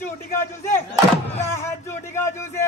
జూటిగా చూసి జూటిగా చూసి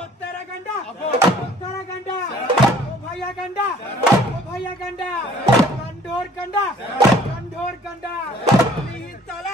ఉత్తరగండ ఉత్తరగండ ఉభయగండ ఉభయగండ కండోర్ కండ కండోర్ కండ నీ తల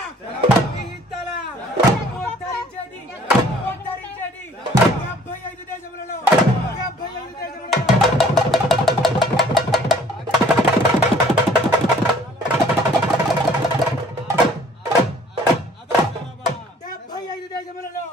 పాలనలో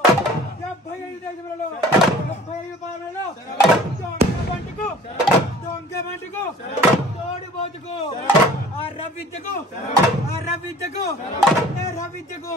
డెబ్బై ఐదు దేశములలో డెబ్బై ఐదు పాలనలో దొంగ బంటుకు దొంగ బంటుకు తోడు బోతుకు ఆ రవిద్యకు ఆ రవిద్యకు రవిద్యకు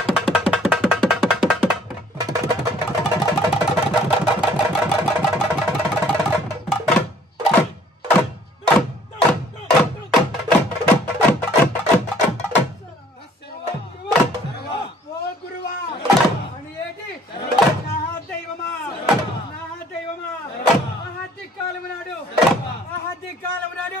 ఆహతి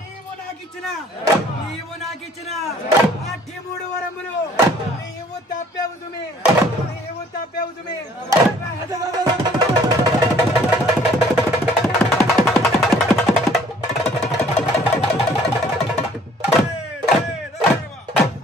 నీవు నాకు ఇచ్చిన నీవు నాకు ఇచ్చిన అట్టి మూడు వరములు. నీవు తప్పేవుతుమి నీవు తప్పేవుతుమి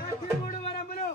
అట్టి మూడు వరములు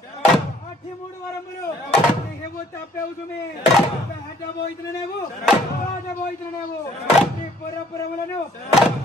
అట్టి మూడు వరములు. నీవు పురపురములను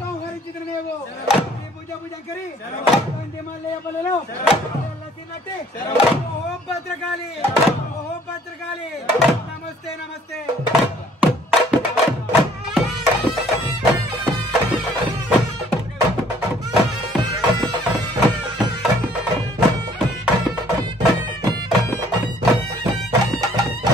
సంహరించుతున్ననేవు నీ భుజ భుజంకరి మల్లయ్య పల్లెలో.